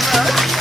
ਦੀਦੀ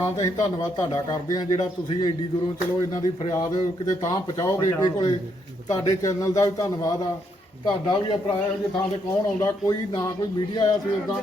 ਨੁਕਸਾਨ ਤਾਂ ਅਸੀਂ ਧੰਨਵਾਦ ਤੁਹਾਡਾ ਕਰਦੇ ਆ ਜਿਹੜਾ ਤੁਸੀਂ ਏਡੀ ਦੂਰੋਂ ਚਲੋ ਇਹਨਾਂ ਦੀ ਫਰਿਆਦ ਕਿਤੇ ਤਾਂ ਪਹੁੰਚਾਓਗੇ ਕੋਈ ਕੋਲੇ। ਤੁਹਾਡੇ ਚੈਨਲ ਦਾ ਵੀ ਧੰਨਵਾਦ ਆ। ਤੁਹਾਡਾ ਵੀ ਅਪਰਾਇ ਇਹੋ ਜਿਹੇ ਥਾਂ ਤੇ ਕੌਣ ਆਉਂਦਾ ਕੋਈ ਨਾ ਕੋਈ ਮੀਡੀਆ ਆਇਆ ਸੀ ਉਦਾਂ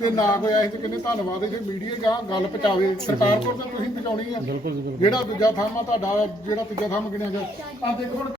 ਤੇ ਨਾ ਕੋਈ ਆਇਆ ਸੀ ਤੇ ਕਹਿੰਦੇ ਧੰਨਵਾਦ ਇਹ ਮੀਡੀਆ ਗਾਂ ਗੱਲ ਪਹੁੰਚਾਵੇ। ਸਰਕਾਰ ਕੋਲ ਤਾਂ ਤੁਸੀਂ ਪਹੁੰਚਾਉਣੀ ਆ। ਜਿਹੜਾ ਦੂਜਾ ਥਾਂ ਆ ਤੁਹਾਡਾ ਜਿਹੜਾ ਤੀਜਾ ਥਾਂ ਗਿਣਿਆ ਗਿਆ। ਆ ਦੇਖੋ ਹੁਣ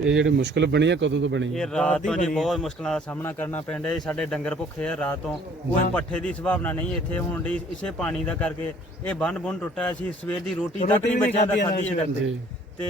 ਇਹ ਜਿਹੜੀ ਮੁਸ਼ਕਲ ਬਣੀ ਹੈ ਕਦੋਂ ਤੋਂ ਬਣੀ ਇਹ ਰਾਤ ਤੋਂ ਜੀ ਬਹੁਤ ਮੁਸ਼ਕਲਾਂ ਦਾ ਸਾਹਮਣਾ ਕਰਨਾ ਪੈਂਦਾ ਜੀ ਸਾਡੇ ਡੰਗਰ ਭੁੱਖੇ ਆ ਰਾਤ ਤੋਂ। ਕੋਈ ਪੱਠੇ ਦੀ ਸੰਭਾਵਨਾ ਨਹੀਂ ਇੱਥੇ ਹੋਣ ਦੀ ਇਸੇ ਪਾਣੀ ਦਾ ਕਰਕੇ। ਇਹ ਬੰਨ ਬੁੰਨ ਟੁੱਟਿਆ ਸੀ ਸਵੇਰ ਦੀ ਰੋਟੀ ਤੱਕ ਨਹੀਂ ਬੱਚਿਆਂ ਦਾ ਖਾਧੀ ਹੈ ਕਰਦੇ ਤੇ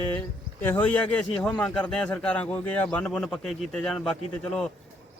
ਇਹੋ ਹੀ ਆ ਕਿ ਅਸੀਂ ਇਹੋ ਮੰਗ ਕਰਦੇ ਆ ਸਰਕਾਰਾਂ ਕੋਲ ਕਿ ਆ ਬੰਨ ਬੁੰਨ ਪੱਕੇ ਕੀਤੇ ਜਾਣ ਬਾਕੀ ਤੇ ਚਲੋ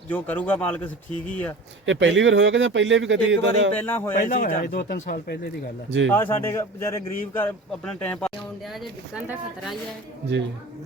ਜੋ ਕਰੂਗਾ ਮਾਲਕ ਠੀਕ ਹੀ ਆ। ਇਹ ਪਹਿਲੀ ਵਾਰ ਹੋਇਆ ਕਿ ਜਾਂ ਪਹਿਲੇ ਵੀ ਕਦੀ ਇੱਕ ਇਦਾਂ ਵਾਰੀ ਦਾ? ਪਹਿਲਾਂ ਹੋਇਆ ਸੀ ਦੋ ਤਿੰਨ ਸਾਲ ਪਹਿਲੇ ਦੀ ਗੱਲ ਹੈ ਜੀ। ਆ ਸਾਡੇ ਵਿਚਾਰੇ ਗਰੀਬ ਘਰ ਆਪਣਾ ਟਾਈਮ ਪਾ ਆਉਣ ਡਿਆ ਜੇ ਡਿੱਗਣ ਦਾ ਖਤਰਾ ਹੀ ਹੈ ਜੀ।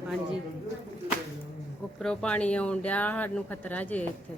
ਹਾਂਜੀ। ਉੱਪਰੋਂ ਪਾਣੀ ਆਉਣ ਡਿਆ ਸਾਨੂੰ ਖਤਰਾ ਜੇ ਇੱਥੇ।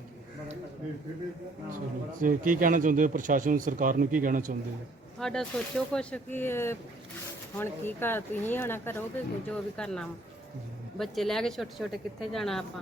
ਜੀ ਕੀ ਕਹਿਣਾ ਚਾਹੁੰਦੇ ਹੋ ਪ੍ਰਸ਼ਾਸਨ ਨੂੰ ਸਰਕਾਰ ਨੂੰ ਕੀ ਕਹਿਣਾ ਚਾਹੁੰਦੇ ਹੋ? ਸਾਡਾ ਸੋਚੋ ਕੁਛ ਕਿ ਇਹ ਹੁਣ ਕੀ ਕਰ ਤੁਸੀਂ ਹਣਾ ਕਰੋਗੇ ਕਿ ਜੋ ਵੀ ਕਰਨਾ ਵਾ। ਬੱਚੇ ਲੈ ਕੇ ਛੋਟੇ ਛੋਟੇ ਕਿੱਥੇ ਜਾਣਾ ਆਪਾਂ?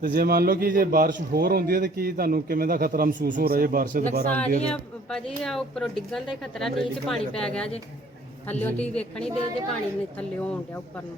ਤੇ ਜੇ ਮੰਨ ਲਓ ਕਿ ਜੇ ਬਾਰਿਸ਼ ਹੋਰ ਹੁੰਦੀ ਹੈ ਤੇ ਕੀ ਤੁਹਾਨੂੰ ਕਿਵੇਂ ਦਾ ਖਤਰਾ ਮਹਿਸੂਸ ਹੋ ਰਿਹਾ ਹੈ ਬਾਰਿਸ਼ ਦੁਬਾਰਾ ਨੁਕਸਾਨ ਆਉਂਦੀ ਹੀ ਹੈ ਆ ਭਾਜੀ ਆ ਉੱਪਰੋਂ ਡਿੱਗਣ ਦਾ ਹੀ ਖਤਰਾ ਨੀਂਹ ਚ ਪਾਣੀ ਪੈ ਗਿਆ ਜੇ। ਥੱਲਿਓਂ ਤੁਸੀਂ ਵੇਖਣ ਦੇ ਜੇ ਪਾਣੀ ਨੇ ਥੱਲਿਓਂ ਆਉਣ ਡਿਆ ਉੱਪਰ ਨੂੰ।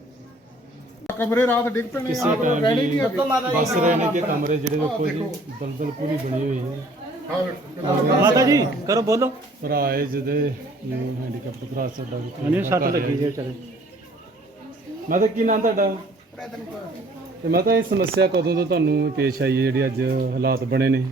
ਕਮਰੇ ਰਾਤ ਡਿੱਗ ਪੈਣੇ ਆ ਰਹਿਣੇ ਨਹੀਂ ਅੱਗੇ ਬਸ ਰਹੇ ਨੇ ਕਿ ਕਮਰੇ ਜਿਹੜੇ ਦੇਖੋ ਜੀ ਦਲਦਲ ਪੂਰੀ ਬਣੀ ਹੋਈ ਹੈ। ਮਾਤਾ ਜੀ ਕਰੋ ਬੋਲੋ। ਭਰਾ ਹੈ ਜਿਹਦੇ ਨੂੰ ਹੈਂਡੀਕੈਪ ਭਰਾ ਸਾਡਾ ਮੈਨੂੰ ਸੱਟ ਲੱਗੀ ਜੇ ਵਿਚਾਰੇ। ਮੈਂ ਤਾਂ ਕੀ ਨਾਮ ਤੁਹਾਡਾ? ਤੇ ਮੈਂ ਤਾਂ ਇਹ ਸਮੱਸਿਆ ਕਦੋਂ ਤੋਂ ਤੁਹਾਨੂੰ ਪੇਸ਼ ਆਈ ਹੈ ਜਿਹੜੀ ਅੱਜ ਹਾਲਾਤ ਬਣੇ ਨੇ?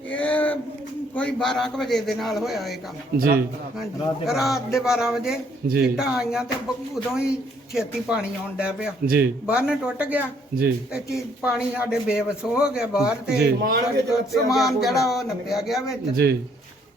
ਇਹ ਕੋਈ 12 ਕੁ ਵਜੇ ਦੇ ਨਾਲ ਹੋਇਆ ਇਹ ਕੰਮ। ਜੀ। ਹਾਂਜੀ। ਰਾਤ ਦੇ 12 ਵਜੇ ਜੀ। ਆਈਆਂ ਤੇ ਬ- ਉਦੋਂ ਹੀ ਛੇਤੀ ਪਾਣੀ ਆਉਣ ਡਿਆ ਪਿਆ। ਜੀ। ਬੰਨ ਟੁੱਟ ਗਿਆ ਜੀ। ਤੇ ਕੀ ਪਾਣੀ ਸਾਡੇ ਬੇਵਸ ਹੋ ਗਿਆ ਬਾਹਰ ਤੇ ਸਮਾਨ ਜਿਹੜਾ ਉਹ ਨੱਪਿਆ ਗਿਆ ਵਿੱਚ। ਜੀ।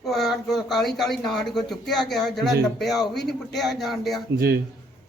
ਉਹ ਸਾਡੇ ਕੋਲ ਕਾਲੀ ਕਾਲੀ ਨਾੜ ਕੋ ਚੁੱਕਿਆ ਗਿਆ ਜਿਹੜਾ ਨੱਪਿਆ ਉਹ ਵੀ ਨਹੀਂ ਪੁੱਟਿਆ ਜਾਣ ਡਿਆ। ਜੀ।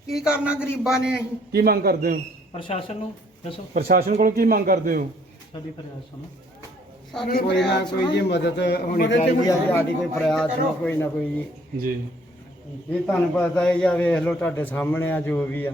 ਕੀ ਕਰਨਾ ਗਰੀਬਾਂ ਨੇ ਅਸੀਂ? ਕੀ ਮੰਗ ਕਰਦੇ ਹੋ? ਪ੍ਰਸ਼ਾਸਨ ਨੂੰ ਦੱਸੋ। ਪ੍ਰਸ਼ਾਸਨ ਕੋਲੋਂ ਕੀ ਮੰਗ ਕਰਦੇ ਹੋ? ਸਾਡੀ ਫਰਿਆਦ ਸੁਣੋ ਸਾਡੀ ਕੋਈ ਨਾ ਕੋਈ ਜੀ ਮਦਦ ਹੋਣੀ ਚਾਹੀਦੀ ਹੈ। ਸਾਡੀ ਕੋਈ ਫਰਿਆਦ ਸੁਣੋ ਕੋਈ ਨਾ ਕੋਈ ਜੀ। ਜੀ। ਇਹ ਤੁਹਾਨੂੰ ਪਤਾ ਹੈ ਜਾਂ ਵੇਖ ਲਓ ਤੁਹਾਡੇ ਸਾਹਮਣੇ ਆ ਜੋ ਵੀ ਆ।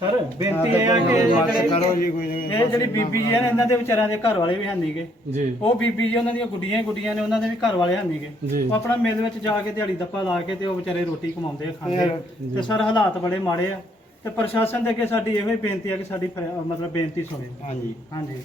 ਸਰ ਬੇਨਤੀ ਇਹ ਆ ਕਿ ਇਹ ਜਿਹੜੇ ਜੀ ਕੋਈ ਇਹ ਜਿਹੜੀ ਬੀਬੀ ਜੀ ਆ ਨਾ ਇਹਨਾਂ ਦੇ ਵਿਚਾਰਿਆਂ ਦੇ ਘਰ ਵਾਲੇ ਵੀ ਹੈ ਨਹੀਂਗੇ ਜੀ। ਉਹ ਬੀਬੀ ਜੀ ਉਹਨਾਂ ਦੀਆਂ ਗੁੱਡੀਆਂ ਹੀ ਗੁੱਡੀਆਂ ਨੇ ਉਹਨਾਂ ਦੇ ਵੀ ਘਰ ਵਾਲੇ ਹੈ ਨਹੀਂਗੇ ਜੀ। ਉਹ ਆਪਣਾ ਮਿਲ ਵਿੱਚ ਜਾ ਕੇ ਦਿਹਾੜੀ ਦੱਪਾ ਲਾ ਕੇ ਤੇ ਉਹ ਵਿਚਾਰੇ ਰੋਟੀ ਕਮਾਉਂਦੇ ਆ ਖਾਂਦੇ ਆ। ਤੇ ਸਰ ਹਾਲਾਤ ਬੜੇ ਮਾੜੇ ਆ। ਤੇ ਪ੍ਰਸ਼ਾਸਨ ਦੇ ਅੱਗੇ ਸਾਡੀ ਇਹੋ ਹੀ ਬੇਨਤੀ ਆ ਕਿ ਸਾਡੀ ਫਰਿਆ- ਮਤਲਬ ਬੇਨਤੀ ਸੁਣਿਓ ਹਾਂਜੀ। ਹਾਂਜੀ।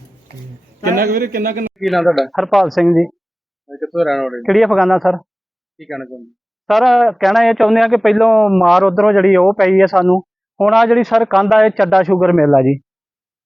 ਕਿੰਨਾ ਕੁ ਵੀਰੇ ਕਿੰਨਾ ਕਿੰਨਾ ਕੀ ਨਾਮ ਤੁਹਾਡਾ? ਹਰਪਾਲ ਸਿੰਘ ਜੀ। ਕਿੱਥੋਂ ਰਹਿਣ ਵਾਲੇ ਕਿਹੜੀ ਅਫਗਾਨਾ ਸਰ? ਕੀ ਕਹਿਣਾ ਚਾਹੁੰਦੇ? ਸਰ ਕਹਿਣਾ ਇਹ ਚਾਹੁੰਦੇ ਆ ਕਿ ਪਹਿਲੋਂ ਮਾਰ ਉਧਰੋਂ ਜਿਹੜੀ ਉਹ ਪਈ ਹੈ ਸਾਨੂੰ। ਹੁਣ ਆ ਜਿਹੜੀ ਸਰ ਕੰਧ ਆ ਇਹ ਚੱਡਾ ਸ਼ੂਗਰ ਮਿਲ ਆ ਜੀ।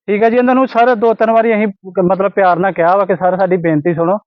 ਠੀਕ ਹੈ ਜੀ ਇਹਨਾਂ ਨੂੰ ਸਰ ਦੋ ਤਿੰਨ ਵਾਰੀ ਅਸੀਂ ਕ- ਮਤਲਬ ਪਿਆਰ ਨਾਲ ਕਿਹਾ ਵਾ ਕਿ ਸਰ ਸਾਡੀ ਬੇਨਤੀ ਸੁਣੋ।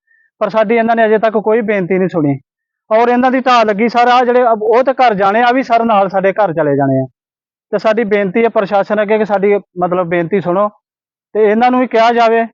ਪਰ ਸਾਡੀ ਇਹਨਾਂ ਨੇ ਅਜੇ ਤੱਕ ਕੋਈ ਬੇਨਤੀ ਨਹੀਂ ਸੁਣੀ। ਔਰ ਇਹਨਾਂ ਦੀ ਢਾਹ ਲੱਗੀ ਸਰ ਆ ਜਿਹੜੇ ਅਬ ਉਹ ਤਾਂ ਘਰ ਜਾਣੇ ਆ ਵੀ ਸਰ ਨਾਲ ਸਾਡੇ ਘਰ ਚਲੇ ਜਾਣੇ ਆ। ਤੇ ਸਾਡੀ ਬੇਨਤੀ ਹੈ ਪ੍ਰਸ਼ਾਸਨ ਅੱਗੇ ਕਿ ਸਾਡੀ ਮਤਲਬ ਬੇਨਤੀ ਸੁਣੋ ਤੇ ਇਹਨਾਂ ਨੂੰ ਵੀ ਕਿਹਾ ਜਾਵੇ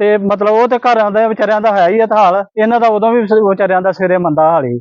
ਤੇ ਮਤਲਬ ਉਹ ਤੇ ਘਰਾਂ ਦੇ ਵਿਚਾਰਿਆਂ ਦਾ ਹੈ ਹੀ ਇਹ ਹਾਲ ਇਹਨਾਂ ਦਾ ਉਦੋਂ ਵੀ ਵਿਚਾਰਿਆਂ ਦਾ ਸਿਰੇ ਮੰਦਾ ਹਾਲ ਹੀ।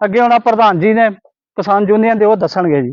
ਅੱਗੇ ਹੁਣ ਪ੍ਰਧਾਨ ਜੀ ਨੇ ਕਿਸਾਨ ਯੂਨੀਅਨ ਦੇ ਉਹ ਦੱਸਣਗੇ ਜੀ।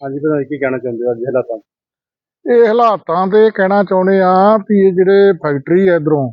ਹਾਂਜੀ ਭਰਾ ਕੀ ਕਹਿਣਾ ਚਾਹੁੰਦੇ ਹੋ ਅੱਜ ਹਾਲਾਤਾਂ? ਇਹ ਹਾਲਾਤਾਂ ਦੇ ਕਹਿਣਾ ਚਾਹੁੰਦੇ ਆ ਵੀ ਇਹ ਜਿਹੜੇ ਫੈਕਟਰੀ ਹੈ ਇਧਰੋਂ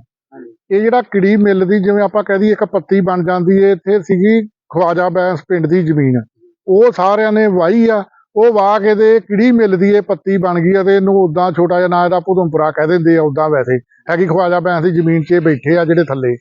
ਇਹ ਜਿਹੜਾ ਕਿੜੀ ਮਿੱਲ ਦੀ ਜਿਵੇਂ ਆਪਾਂ ਕਹਿ ਦਈਏ ਇੱਕ ਪੱਤੀ ਬਣ ਜਾਂਦੀ ਏ ਇੱਥੇ ਸੀਗੀ ਖਵਾਜਾ ਬੈਂਸ ਪਿੰਡ ਦੀ ਜ਼ਮੀਨ। ਉਹ ਸਾਰਿਆਂ ਨੇ ਵਾਹੀ ਆ, ਉਹ ਵਾਹ ਕੇ ਤੇ ਕਿਹੜੀ ਮਿਲਦੀ ਏ ਪੱਤੀ ਬਣ ਗਈ ਆ ਤੇ ਇਹਨੂੰ ਉਦਾਂ ਛੋਟਾ ਜਿਹਾ ਨਾਂ ਇਹਦਾ ਭੁਦਮਪੁਰਾ ਕਹਿ ਦਿੰਦੇ ਆ ਉਦਾਂ ਵੈਸੇ। ਹੈਗੀ ਖਵਾਜਾ ਭੈਣ ਦੀ ਜ਼ਮੀਨ 'ਚ ਬੈਠੇ ਆ ਜਿਹੜੇ ਥੱਲੇ।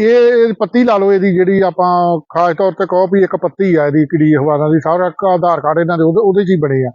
ਇਹ ਪੱਤੀ ਲਾ ਲਓ ਇਹਦੀ ਜਿਹੜੀ ਆਪਾਂ ਖਾਸ ਤੌਰ ਤੇ ਕਹੋ ਵੀ ਇੱਕ ਪੱਤੀ ਆ ਇਹਦੀ ਕਿੜੀ ਅਖਬਾਰਾਂ ਦੀ, ਸਾਰਾ ਆਧਾਰ ਕਾਰਡ ਇਹਨਾਂ ਦੇ, ਉਹਦੇ ਉਹਦੇ 'ਚ ਹੀ ਬਣੇ ਆ।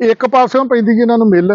ਇੱਕ ਪਾਸਿਓਂ ਪੈਂਦੀ ਜੀ ਇਹਨਾਂ ਨੂੰ ਮਿਲ,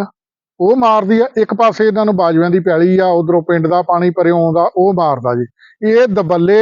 ਉਹ ਮਾਰਦੀ ਆ, ਇੱਕ ਪਾਸੇ ਇਹਨਾਂ ਨੂੰ ਬਾਜੂਆਂ ਦੀ ਪੈਲੀ ਆ, ਉਧਰੋਂ ਪਿੰਡ ਦਾ ਪਾਣੀ ਪਰਿਓਂ ਆਉਂਦਾ, ਉਹ ਮਾਰਦਾ ਜੀ। ਇਹ ਦਬੱਲੇ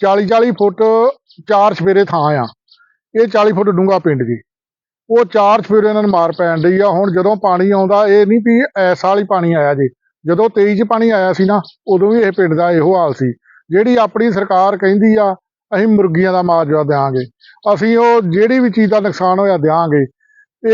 40 40 ਫੁੱਟ ਚਾਰ ਸਵੇਰੇ ਥਾਂ ਆ। ਇਹ 40 ਫੁੱਟ ਡੂੰਘਾ ਪਿੰਡ ਜੀ। ਉਹ ਚਾਰ ਸਵੇਰੇ ਇਹਨਾਂ ਨੂੰ ਮਾਰ ਪੈਣ ਡਈ ਆ। ਹੁਣ ਜਦੋਂ ਪਾਣੀ ਆਉਂਦਾ, ਇਹ ਨਹੀਂ ਵੀ ਐਸਾ ਵਾਲੀ ਪਾਣੀ ਆਇਆ ਜੀ। ਜਦੋਂ 23 ਚ ਪਾਣੀ ਆਇਆ ਸੀ ਨਾ, ਉਦੋਂ ਵੀ ਇਹ ਪਿੰਡ ਦਾ ਇਹੋ ਹਾਲ ਸੀ। ਜਿਹੜੀ ਆਪਣੀ ਸਰਕਾਰ ਕਹਿੰਦੀ ਆ, ਅਸੀਂ ਮੁਰਗੀਆਂ ਦਾ ਮਾਜਵਾ ਦਿਆਂਗੇ। ਅਸੀਂ ਉਹ ਜਿਹੜੀ ਵੀ ਚੀਜ਼ ਦਾ ਨੁਕਸਾਨ ਹੋਇਆ ਦਿਆਂਗੇ।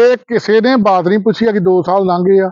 ਇਹ ਕਿਸੇ ਨੇ ਬਾਤ ਨਹੀਂ ਪੁੱਛੀ ਆ ਕਿ 2 ਸਾਲ ਲੰਘੇ ਆ।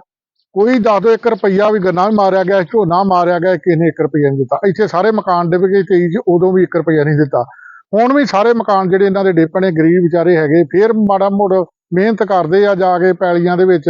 ਕੋਈ ਦੱਸ ਦੋ 1 ਰੁਪਈਆ ਵੀ ਗੰਨਾ ਵੀ ਮਾਰਿਆ ਗਿਆ, ਝੋਨਾ ਮਾਰਿਆ ਗਿਆ, ਕਿਸੇ ਨੇ 1 ਰੁਪਈਆ ਨਹੀਂ ਦਿੱਤਾ। ਇੱਥੇ ਸਾਰੇ ਮਕਾਨ ਦੇ ਵਿੱਚ 23 ਚ ਉਦੋਂ ਵੀ 1 ਰੁਪਈਆ ਨਹੀਂ ਦਿੱਤਾ। ਹੁਣ ਵੀ ਸਾਰੇ ਮਕਾਨ ਜਿਹੜੇ ਇਹਨਾਂ ਦੇ ਡੇਪਣੇ ਗਰੀਬ ਵਿਚਾਰੇ ਹੈਗੇ ਫੇਰ ਮਾੜਾ ਮੋੜ ਮਿਹਨਤ ਕਰਦੇ ਆ ਜਾ ਕੇ ਪੈਲੀਆਂ ਦੇ ਵਿੱਚ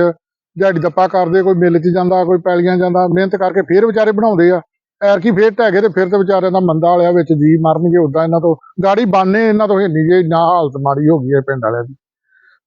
ਦਿਹਾੜੀ ਦੱਪਾ ਕਰਦੇ ਕੋਈ ਮਿੱਲ 'ਚ ਜਾਂਦਾ ਕੋਈ ਪੈਲੀਆਂ ਜਾਂਦਾ ਮਿਹਨਤ ਕਰਕੇ ਫੇਰ ਵਿਚਾਰੇ ਬਣਾਉਂਦੇ ਆ। ਐਰਕੀ ਫੇਰ ਢਹਿ ਗਏ ਤੇ ਫਿਰ ਤੇ ਵਿਚਾਰਿਆਂ ਦਾ ਮੰਦਾ ਵਾਲਿਆ ਵਿੱਚ ਜੀ ਮਰਨਗੇ ਉਦਾਂ ਇਹਨਾਂ ਤੋਂ ਗਾੜੀ ਬਾਨੇ ਇਹਨਾਂ ਤੋਂ ਹੈਨੀ ਜੇ ਨਾ ਹਾਲਤ ਮਾੜੀ ਹੋ ਗਈ ਹੈ ਪਿੰਡ ਵਾਲਿਆਂ ਦੀ।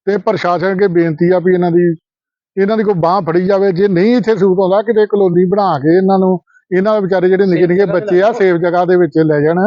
ਤੇ ਪ੍ਰਸ਼ਾਸਨ ਅੱਗੇ ਬੇਨਤੀ ਆ ਵੀ ਇਹਨਾਂ ਦੀ ਇਹਨਾਂ ਦੀ ਕੋਈ ਬਾਹ ਫੜੀ ਜਾਵੇ ਜੇ ਨਹੀਂ ਇੱਥੇ ਸੂਤ ਆਉਂਦਾ ਕਿਤੇ ਕਲੋਨੀ ਬਣਾ ਕੇ ਇਹਨਾਂ ਨੂੰ ਇਹਨਾਂ ਦੇ ਵਿਚਾਰੇ ਜਿਹੜੇ ਨਿੱਕੇ ਨਿੱਕੇ ਬੱਚੇ ਆ ਸੇਫ ਜਗ੍ਹਾ ਦੇ ਵਿੱਚ ਲੈ ਜਾਣ।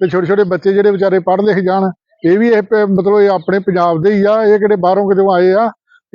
ਤੇ ਛੋਟੇ ਛੋਟੇ ਬੱਚੇ ਜਿਹੜੇ ਵਿਚਾਰੇ ਪੜ੍ਹ ਲਿਖ ਜਾਣ, ਇਹ ਵੀ ਇਹ ਪ- ਮਤਲਬ ਇਹ ਆਪਣੇ ਪੰਜਾਬ ਦੇ ਹੀ ਆ, ਇਹ ਕਿਹੜੇ ਬਾਹਰੋਂ ਕਿਤੇ ਆਏ ਆ,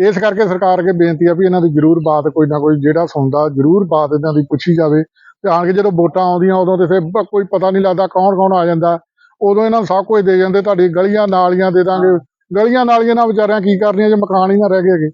ਇਸ ਕਰਕੇ ਸਰਕਾਰ ਅੱਗੇ ਬੇਨਤੀ ਆ ਵੀ ਇਹਨਾਂ ਦੀ ਜ਼ਰੂਰ ਬਾਤ ਕੋਈ ਨਾ ਕੋਈ ਜਿਹੜਾ ਸੁਣਦਾ, ਜ਼ਰੂਰ ਬਾਤ ਇਹਨਾਂ ਦੀ ਪੁੱਛੀ ਜਾਵੇ। ਤੇ ਆਣ ਕੇ ਜਦੋਂ ਵੋਟਾਂ ਆਉਂਦੀਆਂ, ਉਦੋਂ ਤੇ ਫਿਰ ਕੋਈ ਪਤਾ ਨਹੀਂ ਲੱਗਦਾ ਕੌਣ ਕੌਣ ਆ ਜਾਂਦਾ। ਉਦੋਂ ਇਹਨਾਂ ਨੂੰ ਸਭ ਕੁਝ ਦੇ ਜਾਂਦੇ, ਤੁਹਾਡੀ ਗਲੀਆਂ ਨਾਲੀਆਂ ਦੇ ਦਾਂਗੇ। ਗਲੀਆਂ ਨਾਲੀਆਂ ਨਾਲ ਵਿਚਾਰਿਆਂ ਕੀ ਕਰਨੀਆਂ, ਜੇ ਮਕਾਨ ਹੀ ਨਾ ਰਹਿ ਗਏ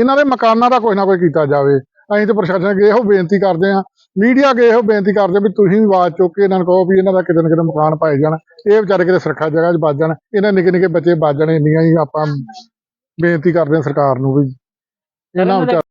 ਇਹਨਾਂ ਦੇ ਮਕਾਨਾਂ ਦਾ ਕੋਈ ਨਾ ਕੋਈ ਕੀਤਾ ਜਾਵੇ। ਅਸੀਂ ਤੇ ਪ੍ਰਸ਼ਾਸਨ ਅੱਗੇ ਇਹੋ ਬੇਨਤੀ ਕਰਦੇ ਆ ਮੀਡੀਆ ਅੱਗੇ ਇਹੋ ਬੇਨਤੀ ਕਰਦੇ ਵੀ ਤੁਸੀਂ ਵੀ ਆਵਾਜ਼ ਚੁੱਕ ਕੇ ਇਹਨਾਂ ਨੂੰ ਕਹੋ ਵੀ ਇਹਨਾਂ ਦਾ ਕਿਤੇ ਨਾ ਕਿਤੇ ਮਕਾਨ ਪਾਏ ਜਾਣ। ਇਹ ਵਿਚਾਰੇ ਕਿਤੇ ਸੁਰੱਖਿਆ ਜਗ੍ਹਾ 'ਚ ਵੱਜ ਜਾਣ। ਇਹਨਾਂ ਨਿੱਕੇ ਨਿੱਕੇ ਬੱਚੇ ਵੱਜ ਜਾਣ ਇੰਨੀਆਂ ਹੀ ਆਪਾਂ ਬੇਨਤੀ ਕਰਦੇ ਆ ਸਰਕਾਰ ਨੂੰ ਵੀ। ਇਹਨਾਂ ਵਿਚਾਰ